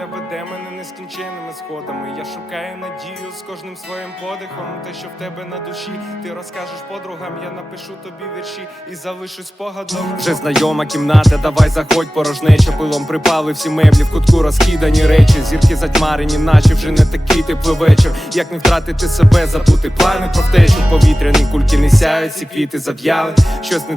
доля веде мене нескінченними сходами. Я шукаю надію з кожним своїм подихом. Те, що в тебе на душі, ти розкажеш подругам. Я напишу тобі вірші і залишусь спогадом. Вже знайома кімната, давай заходь порожнеча. Пилом припали всі меблі в кутку розкидані речі. Зірки затьмарені, наче вже не такий теплий вечір. Як не втратити себе, забути плани про втечу. Повітряні кульки не сяють, ці квіти зав'яли. Щось не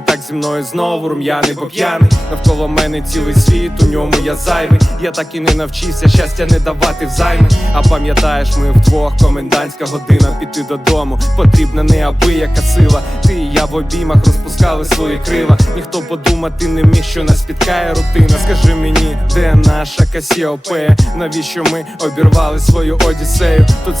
так зі мною знову, рум'яний, бо п'яний. Навколо мене цілий світ, у ньому я зайвий. Я так і не навчився щастя не давати взайми. А пам'ятаєш, ми вдвох комендантська година піти додому. Потрібна неабияка сила. Ти і я в обіймах розпускали свої крила. Ніхто подумати не міг, що нас спіткає рутина. Скажи мені, де наша Касіопея? Навіщо ми обірвали свою одіссею? Тут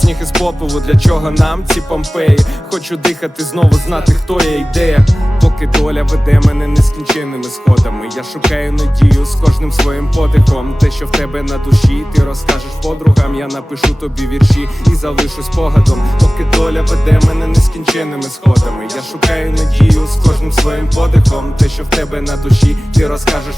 сніг із попелу, для чого нам ці помпеї? Хочу дихати знову, знати, хто я ідея. Поки доля веде мене нескінченними сходами. Я шукаю надію з кожним своїм подихом. Те, що в тебе на душі, ти розкажеш подругам. Я напишу тобі вірші і залишу спогадом. Поки доля веде мене нескінченними сходами. Я шукаю надію з кожним своїм подихом. Те, що в тебе на душі, ти розкажеш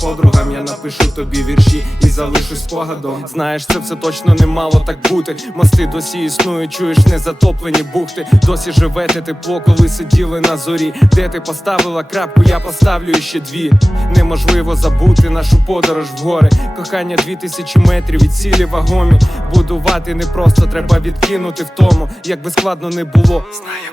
подругам. Я напишу тобі вірші і залишу спогадом. Знаєш, це все точно не мало так бути. Мости досі існують, чуєш незатоплені бухти. Досі живете тепло, коли сиділи на зорі. Де ти поставила крапку, я поставлю ще дві. Неможливо забути нашу подорож в гори. Кохання дві тисячі метрів від цілі вагомі. Будувати не просто треба відкинути в тому, як би складно не було. Знай, я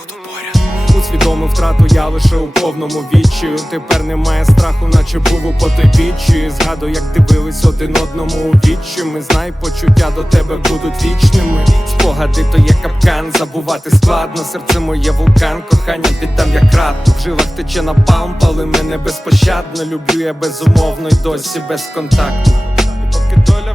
буду поряд. Усвідомив втрату я лише у повному відчаю. Тепер немає страху, наче був у потойбіччю. Згадую, як дивились один одному у вічі. Ми знай, почуття до тебе будуть вічними. Спогади то є капкан, забувати складно. Серце моє вулкан, кохання віддам як рад. В жилах тече напалм, пали мене безпощадно. Люблю я безумовно й досі без контакту. І поки доля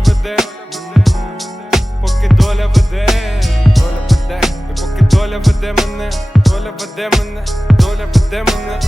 веде, поки доля веде, доля веде, і поки доля веде мене, доля веде мене, доля веде мене,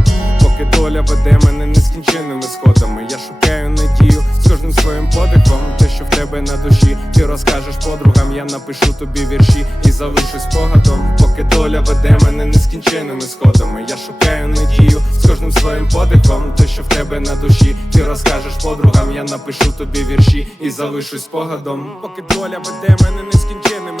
поки доля веде мене нескінченними сходами. Я шукаю надію з кожним своїм подихом. Те, що в тебе на душі, ти розкажеш подругам, я напишу тобі вірші і залишусь погадом, поки доля веде мене нескінченими сходами. Я шукаю надію з кожним своїм подихом, те, що в тебе на душі, ти розкажеш подругам, я напишу тобі вірші і залишусь погадом. Поки доля веде мене нескінченими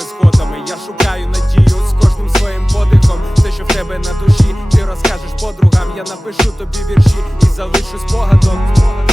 сходами, я шукаю надію з кожним своїм подихом, те, що в тебе на душі, ти розкажеш подругам, я напишу тобі вірші і залишусь погадом.